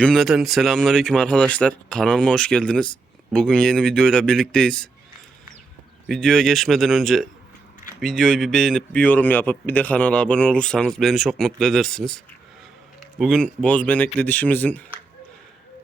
Cümleten selamünaleyküm arkadaşlar. Kanalıma hoş geldiniz. Bugün yeni videoyla birlikteyiz. Videoya geçmeden önce videoyu bir beğenip bir yorum yapıp bir de kanala abone olursanız beni çok mutlu edersiniz. Bugün boz benekli dişimizin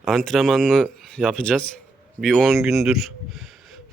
antrenmanını yapacağız. Bir 10 gündür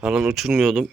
falan uçurmuyordum.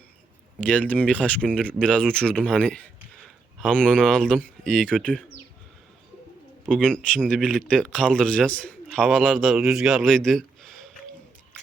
Geldim birkaç gündür biraz uçurdum hani hamlını aldım iyi kötü. Bugün şimdi birlikte kaldıracağız. Havalar da rüzgarlıydı.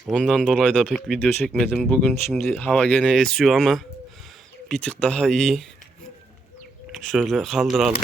Ondan dolayı da pek video çekmedim. Bugün şimdi hava gene esiyor ama bir tık daha iyi. Şöyle kaldıralım.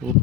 Hop.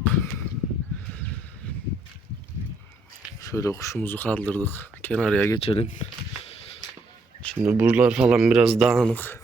Şöyle kuşumuzu kaldırdık. Kenarıya geçelim. Şimdi buralar falan biraz dağınık.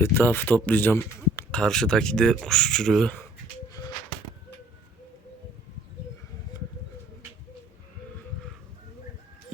Etrafı toplayacağım. Karşıdaki de kuş uçuruyor.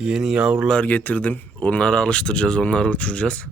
Yeni yavrular getirdim. Onları alıştıracağız, onları uçuracağız.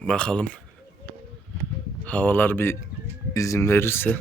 Bakalım. Havalar bir izin verirse.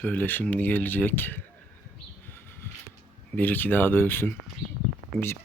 Şöyle şimdi gelecek. Bir iki daha dönsün. Bir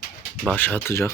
baş atacak.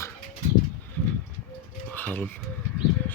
Bakalım.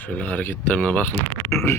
Şöyle hareketlerine bakın.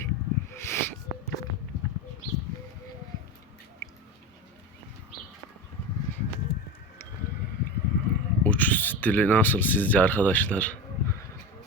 Uçuş stili nasıl sizce arkadaşlar?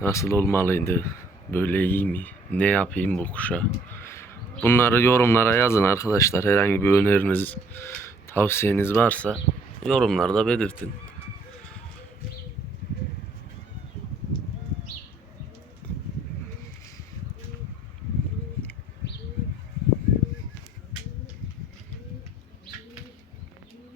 Nasıl olmalıydı? Böyle iyi mi? Ne yapayım bu kuşa? Bunları yorumlara yazın arkadaşlar. Herhangi bir öneriniz, tavsiyeniz varsa yorumlarda belirtin.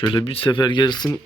Şöyle bir sefer gelsin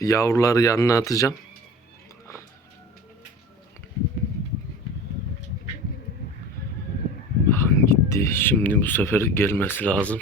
yavruları yanına atacağım. Bakın gitti. Şimdi bu sefer gelmesi lazım.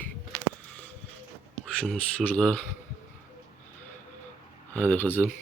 Kuşumuz şurada. Hadi kızım.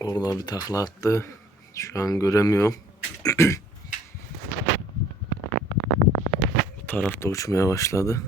Orada bir takla attı. Şu an göremiyorum. Bu tarafta uçmaya başladı.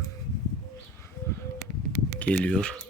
Geliyor.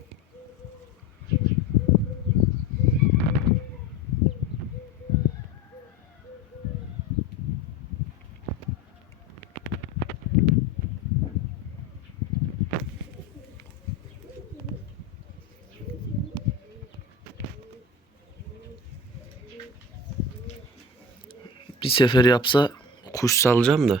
Sefer yapsa kuş salacağım da.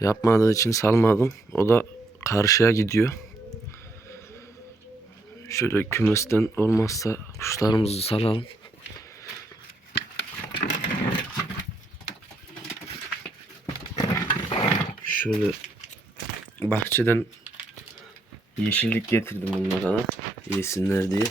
Yapmadığı için salmadım. O da karşıya gidiyor. Şöyle kümesten olmazsa kuşlarımızı salalım. Şöyle bahçeden yeşillik getirdim onlara da yesinler diye.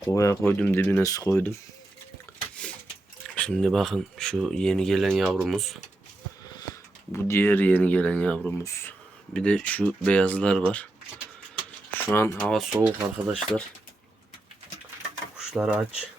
Kovaya koydum dibine su koydum. Şimdi bakın şu yeni gelen yavrumuz. Bu diğer yeni gelen yavrumuz. Bir de şu beyazlar var. Şu an hava soğuk arkadaşlar. Kuşlar aç.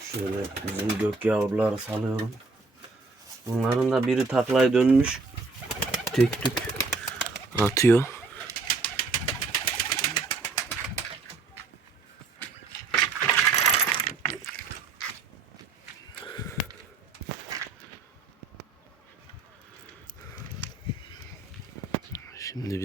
Şöyle bizim gök yavruları salıyorum. Bunların da biri taklaya dönmüş. Tek tük atıyor.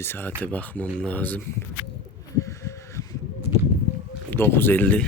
Saate bakmam lazım. 9.50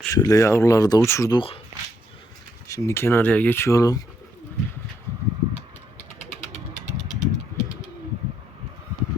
Şöyle yavruları da uçurduk. Şimdi kenarıya geçiyorum.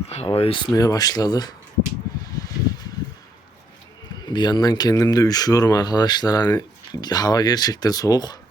Hava esmeye başladı. Bir yandan kendim de üşüyorum arkadaşlar. Hani hava gerçekten soğuk.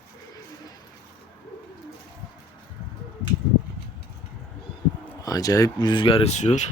Acayip rüzgar esiyor.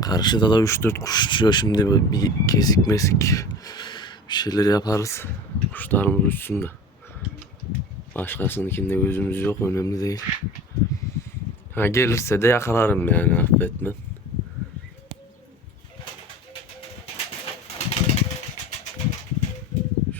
Karşıda da 3-4 kuş uçuyor. Şimdi bir kesik mesik bir şeyler yaparız. Kuşlarımız uçsun da. Başkasınınkinde gözümüz yok. Önemli değil. Ha gelirse de yakalarım yani affetmem.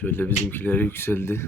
Şöyle bizimkiler yükseldi.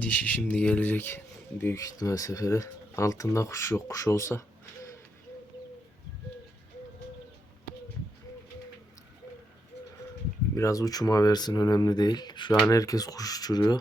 Dişi şimdi gelecek. Büyük ihtimal sefere. Altında kuş yok. Kuş olsa Biraz uçuma versin önemli değil. Şu an herkes kuş uçuruyor.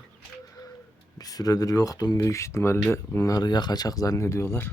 Bir süredir yoktum büyük ihtimalle bunları yakacak zannediyorlar.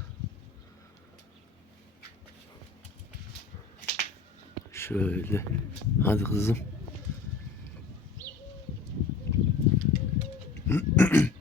Şöyle. Hadi kızım.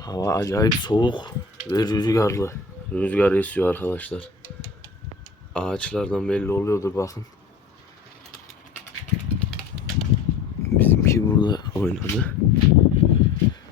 Hava acayip soğuk ve rüzgarlı. Rüzgar esiyor arkadaşlar. Ağaçlardan belli oluyordur bakın. Bizimki burada oynadı.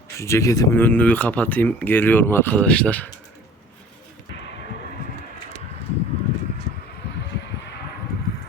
Şu ceketimin önünü bir kapatayım. Geliyorum arkadaşlar.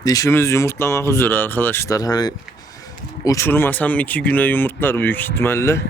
Dişimiz yumurtlamak üzere arkadaşlar. Hani uçurmasam iki güne yumurtlar büyük ihtimalle.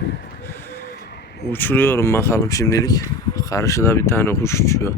Uçuruyorum bakalım şimdilik. Karşıda bir tane kuş uçuyor.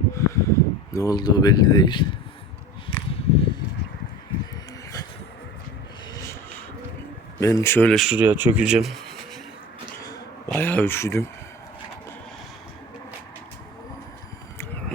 Ne olduğu belli değil. Ben şöyle şuraya çökeceğim. Bayağı üşüdüm.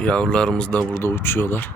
Yavrularımız da burada uçuyorlar.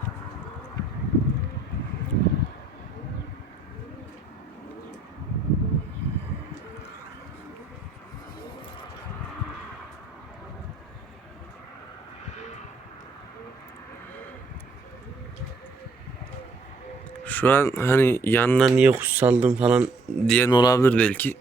Şu an hani yanına niye kuş saldım falan diyen olabilir belki.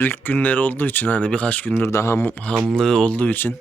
İlk günler olduğu için hani birkaç gündür daha ham- hamlığı olduğu için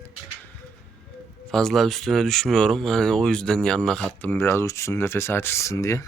fazla üstüne düşmüyorum. Hani o yüzden yanına kattım biraz uçsun nefesi açılsın diye.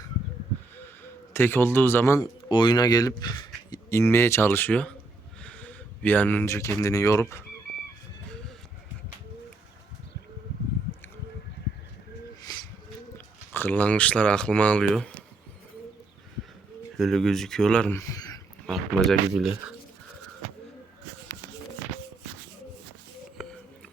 Tek olduğu zaman oyuna gelip inmeye çalışıyor. Bir an önce kendini yorup. Kırlangıçlar aklıma alıyor. Şöyle gözüküyorlar mı? Atmaca gibiler.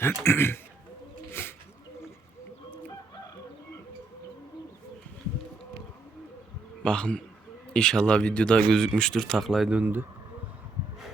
Bakın inşallah videoda gözükmüştür taklaya döndü.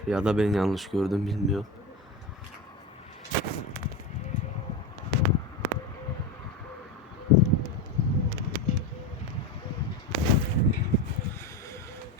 Ya da ben yanlış gördüm bilmiyorum.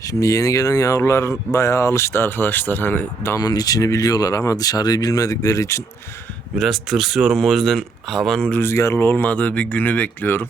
Şimdi yeni gelen yavrular bayağı alıştı arkadaşlar. Hani damın içini biliyorlar ama dışarıyı bilmedikleri için biraz tırsıyorum. O yüzden havanın rüzgarlı olmadığı bir günü bekliyorum.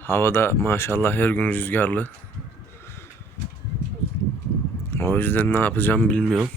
Havada maşallah her gün rüzgarlı. O yüzden ne yapacağım bilmiyorum.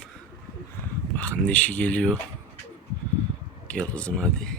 Bakın dişi geliyor. Gel kızım hadi.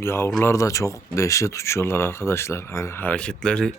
Yavrular da çok dehşet uçuyorlar arkadaşlar. Hani hareketleri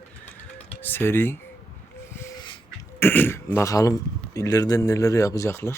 seri. Bakalım ileride neler yapacaklar.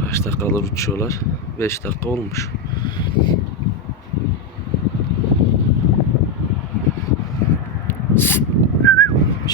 Kaç dakikalar uçuyorlar? 5 dakika olmuş.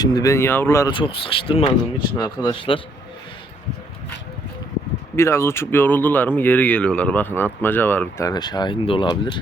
Şimdi ben yavruları çok sıkıştırmadığım için arkadaşlar biraz uçup yoruldular mı geri geliyorlar. Bakın atmaca var bir tane. Şahin de olabilir.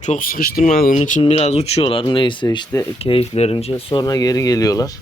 Çok sıkıştırmadığım için biraz uçuyorlar. Neyse işte keyiflerince. Sonra geri geliyorlar.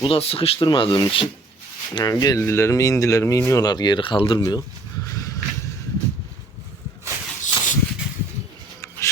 Bu da sıkıştırmadığım için. Yani geldiler mi indiler mi iniyorlar. Geri kaldırmıyor.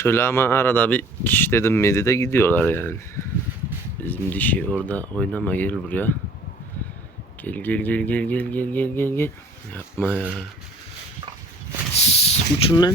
Şöyle ama arada bir kiş dedim miydi de gidiyorlar yani. Bizim dişi orada oynama gel buraya. Gel gel gel gel gel gel gel gel gel. Yapma ya. Uçun lan.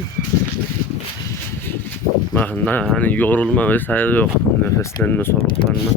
Bakın da hani yorulma vesaire yok. Nefeslenme, soluklanma.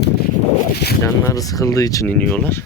Canları sıkıldığı için iniyorlar.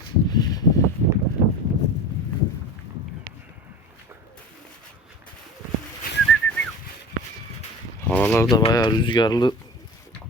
Havalar bayağı rüzgarlı.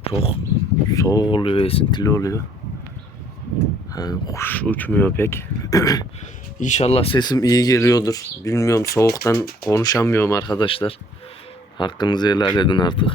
Çok soğuk oluyor, esintili oluyor. Yani kuş uçmuyor pek. İnşallah sesim iyi geliyordur. Bilmiyorum soğuktan konuşamıyorum arkadaşlar. Hakkınızı helal edin artık.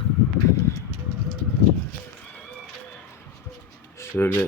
Şöyle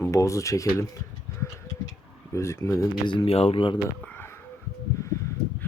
bozu çekelim. Gözükmeden bizim yavrular da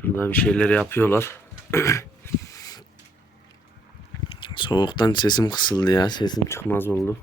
şurada bir şeyler yapıyorlar. Soğuktan sesim kısıldı ya. Sesim çıkmaz oldu.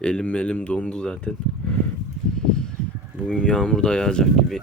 Elim elim dondu zaten. Bugün yağmur da yağacak gibi.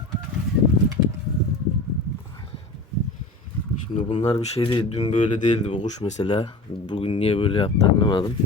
Şimdi bunlar bir şey değil. Dün böyle değildi bu kuş mesela. Bugün niye böyle yaptı anlamadım.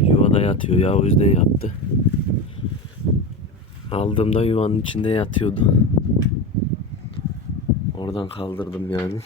Yuvada yatıyor ya o yüzden yaptı. Aldığımda yuvanın içinde yatıyordu. Oradan kaldırdım yani.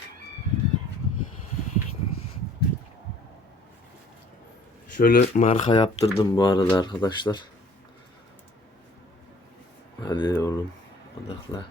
Şöyle marka yaptırdım bu arada arkadaşlar. Hadi oğlum odakla.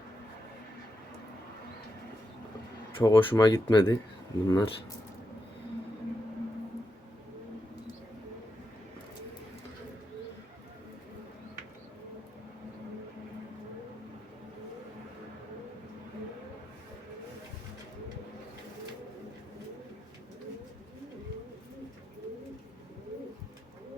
Çok hoşuma gitmedi bunlar.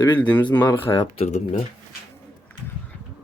İşte bildiğimiz marka yaptırdım ya.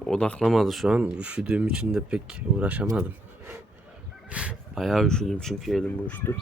Odaklamadı şu an. Üşüdüğüm için de pek uğraşamadım. Bayağı üşüdüm çünkü elim uyuştu.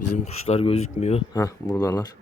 Bizim kuşlar gözükmüyor. Hah buradalar.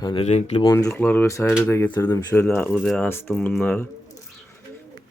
Hani renkli boncuklar vesaire de getirdim. Şöyle buraya astım bunları.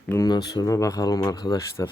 Bundan sonra bakalım arkadaşlar.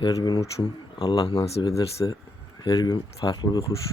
Her gün uçum. Allah nasip ederse her gün farklı bir kuş.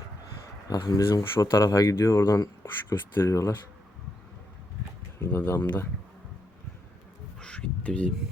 Bakın bizim kuş o tarafa gidiyor. Oradan kuş gösteriyorlar. Şurada damda. Kuş gitti bizim.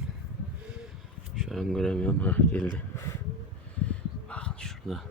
Şu an göremiyorum. Ha geldi. Bakın şurada.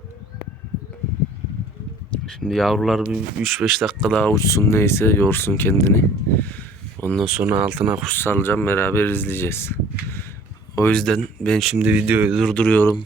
Şimdi yavrular bir 3-5 dakika daha uçsun neyse yorsun kendini. Ondan sonra altına kuş salacağım beraber izleyeceğiz. O yüzden ben şimdi videoyu durduruyorum.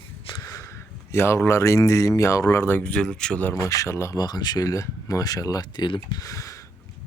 Yavruları indireyim. Yavrular da güzel uçuyorlar maşallah. Bakın şöyle maşallah diyelim.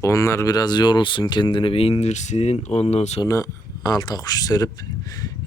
Onlar biraz yorulsun kendini bir indirsin. Ondan sonra alta kuş serip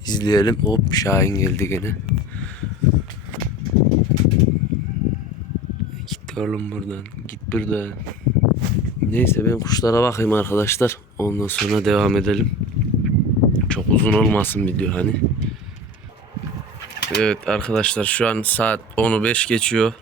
izleyelim. Hop Şahin geldi gene. Git oğlum buradan. Git buradan. Neyse ben kuşlara bakayım arkadaşlar. Ondan sonra devam edelim. Çok uzun olmasın video hani. Evet arkadaşlar şu an saat 10'u 5 geçiyor.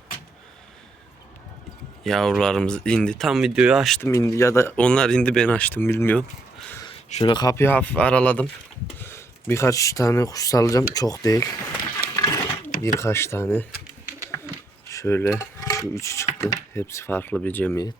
Yavrularımız indi. Tam videoyu açtım indi ya da onlar indi ben açtım bilmiyorum. Şöyle kapıyı hafif araladım. Birkaç tane kuş salacağım. Çok değil. Birkaç tane. Şöyle şu üç çıktı. Hepsi farklı bir cemiyet.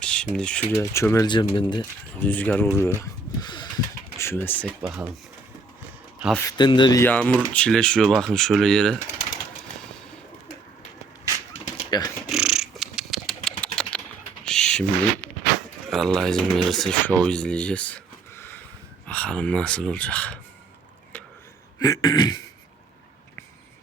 Şimdi şuraya çömeleceğim ben de. Rüzgar vuruyor. Üşümezsek bakalım. Hafiften de bir yağmur çileşiyor bakın şöyle yere. Gel. Şimdi Allah izin verirse show izleyeceğiz. Bakalım nasıl olacak.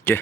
Gel.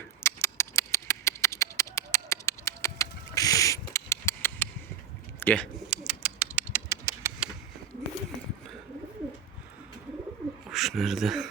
Gel. Kuş nerede?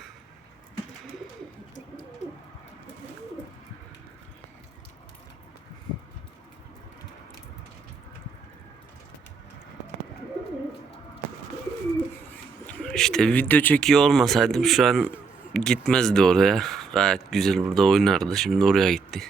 İşte video çekiyor olmasaydım şu an gitmezdi oraya. Gayet güzel burada oynardı. Şimdi oraya gitti.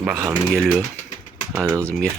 Bakalım geliyor. Hadi kızım gel.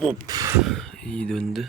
Hop. İyi döndü.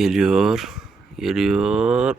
Geliyor. Geliyor.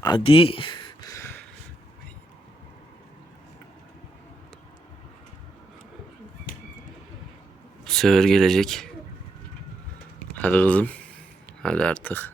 Hadi. Bu gelecek. Hadi kızım. Hadi artık.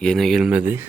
Yine gelmedi.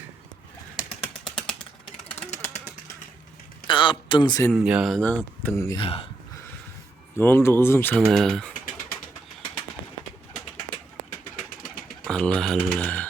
Ne yaptın sen ya? Ne yaptın ya? Ne oldu kızım sana ya? Allah Allah.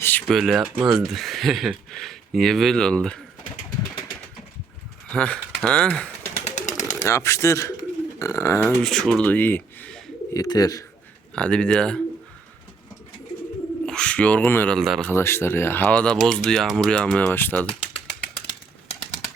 Hiç böyle yapmazdı. Niye böyle oldu? Ha ha. Yapıştır. Ha, üç vurdu iyi. Yeter. Hadi bir daha. Kuş yorgun herhalde arkadaşlar ya. Havada bozdu yağmur yağmaya başladı.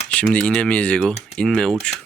Şimdi inemeyecek o. İnme uç.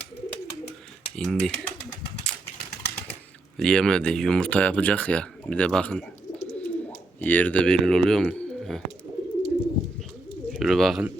İndi. Yemedi. Yumurta yapacak ya. Bir de bakın. Yerde belli oluyor mu? Heh. Şöyle bakın.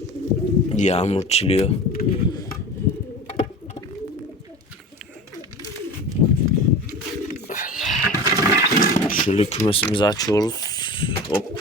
Yağmur çiliyor. Şöyle kümesimizi açıyoruz. Hop.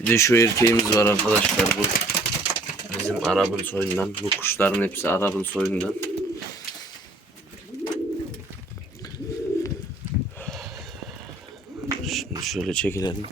Bir de şu erkeğimiz var arkadaşlar bu. Bizim Arap'ın soyundan. Bu kuşların hepsi Arap'ın soyundan. Şöyle çekilelim.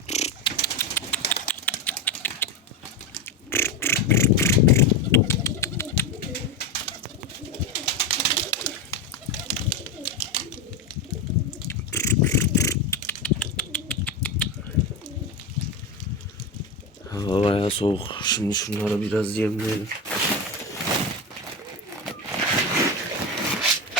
Hava bayağı soğuk. Şimdi şunları biraz yemleyelim.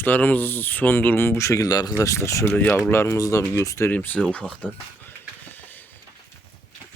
Kuşlarımızın son durumu bu şekilde arkadaşlar. Şöyle yavrularımızı da bir göstereyim size ufaktan.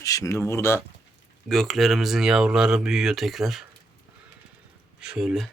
Şimdi burada göklerimizin yavruları büyüyor tekrar. Şöyle.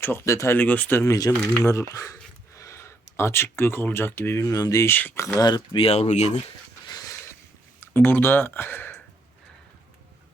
Çok detaylı göstermeyeceğim. Bunlar açık gök olacak gibi bilmiyorum. Değişik garip bir yavru gene. Burada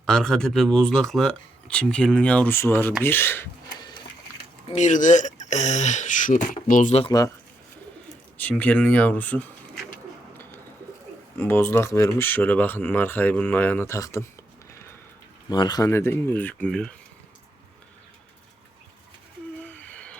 arka tepe bozlakla çimkelinin yavrusu var bir. Bir de eee, şu bozlakla çimkelinin yavrusu. Bozlak vermiş. Şöyle bakın markayı bunun ayağına taktım. Marka neden gözükmüyor?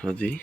Hadi.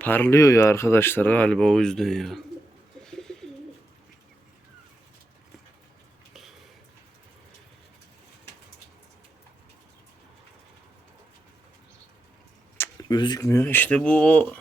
Parlıyor ya arkadaşlar galiba o yüzden ya. gözükmüyor. İşte bu o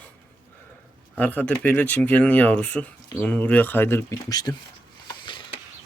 arka tepeyle çimkelinin yavrusu. Onu buraya kaydırıp bitmiştim.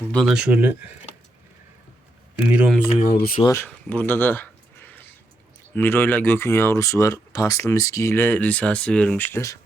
Burada da şöyle Miro'muzun yavrusu var. Burada da Miro ile Gök'ün yavrusu var. Paslı miski ile risasi vermişler.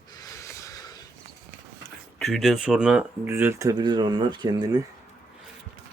Tüyden sonra düzeltebilir onlar kendini.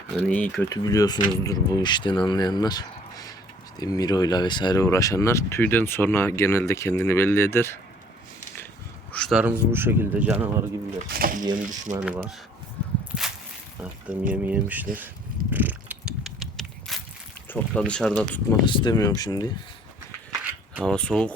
Hani iyi kötü biliyorsunuzdur bu işten anlayanlar. İşte Miro ile vesaire uğraşanlar tüyden sonra genelde kendini belli eder. Kuşlarımız bu şekilde canavar gibiler. Yem düşmanı var. Attığım yemi yemişler. Çok da dışarıda tutmak istemiyorum şimdi. Hava soğuk.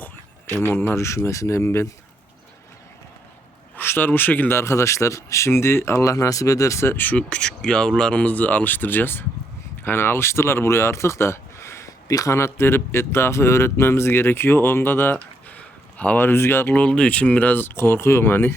Hem onlar üşümesin hem ben. Kuşlar bu şekilde arkadaşlar. Şimdi Allah nasip ederse şu küçük yavrularımızı alıştıracağız. Hani alıştılar buraya artık da bir kanat verip etrafı öğretmemiz gerekiyor. Onda da Hava rüzgarlı olduğu için biraz korkuyorum hani.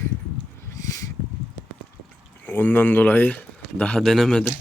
Ondan dolayı daha denemedim.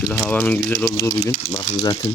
Şöyle havanın güzel olduğu bir gün. Bakın zaten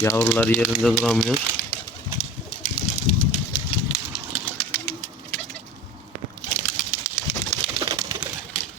yavrular yerinde duramıyor.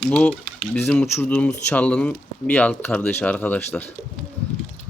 Bu bizim uçurduğumuz çalının bir alt kardeşi arkadaşlar.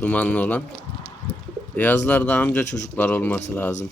Dumanlı olan. Beyazlar da amca çocuklar olması lazım.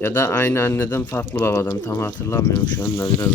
Ya da aynı anneden farklı babadan tam hatırlamıyorum şu anda biraz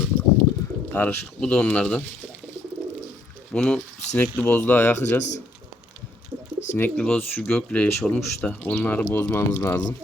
karışık. Bu da onlardan. Bunu sinekli bozluğa yakacağız. Sinekli boz şu gökle eş olmuş da onları bozmamız lazım.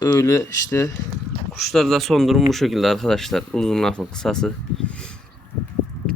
Öyle işte kuşlarda son durum bu şekilde arkadaşlar. Uzun lafın kısası.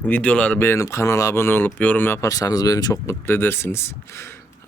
Videoları beğenip kanala abone olup yorum yaparsanız beni çok mutlu edersiniz.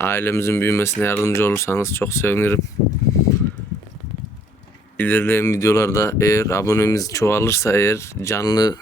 Ailemizin büyümesine yardımcı olursanız çok sevinirim. İlerleyen videolarda eğer abonemiz çoğalırsa eğer canlı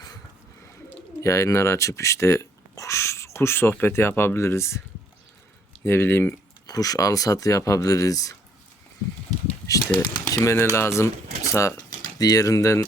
yayınlar açıp işte kuş, kuş sohbeti yapabiliriz. Ne bileyim kuş al satı yapabiliriz. İşte kime ne lazımsa diğerinden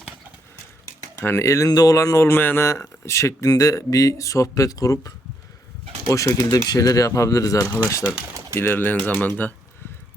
hani elinde olan olmayana şeklinde bir sohbet kurup o şekilde bir şeyler yapabiliriz arkadaşlar ilerleyen zamanda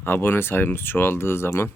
abone sayımız çoğaldığı zaman.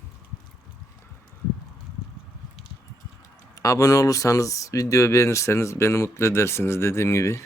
Abone olursanız, videoyu beğenirseniz beni mutlu edersiniz dediğim gibi.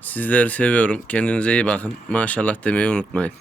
Sizleri seviyorum. Kendinize iyi bakın. Maşallah demeyi unutmayın.